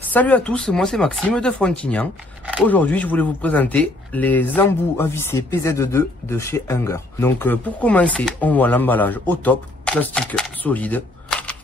Salut à tous, moi c'est Maxime de Frontignan. Aujourd'hui, je voulais vous présenter les embouts à visser PZ2 de chez Hunger. Donc euh, pour commencer, on voit l'emballage au top, plastique solide,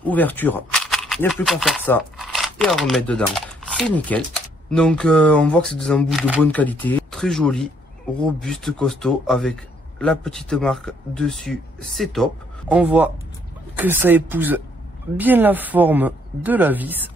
ouverture, il n'y a plus qu'à faire ça et à remettre dedans, c'est nickel. Donc euh, on voit que c'est des embouts de bonne qualité, très jolis, robustes, costauds, avec la petite marque dessus, c'est top. On voit que ça épouse bien la forme de la vis.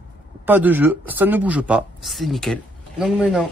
Pas de jeu, ça ne bouge pas, c'est nickel. Donc maintenant,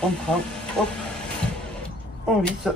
on prend, hop, on visse.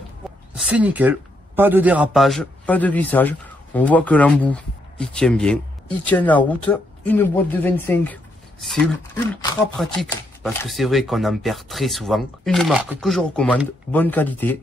C'est nickel, pas de dérapage, pas de glissage. On voit que l'embout, il tient bien, il tient la route. Une boîte de 25, c'est ultra pratique parce que c'est vrai qu'on en perd très souvent. Une marque que je recommande, bonne qualité.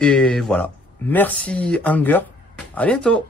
Et voilà. Merci Hanger. À bientôt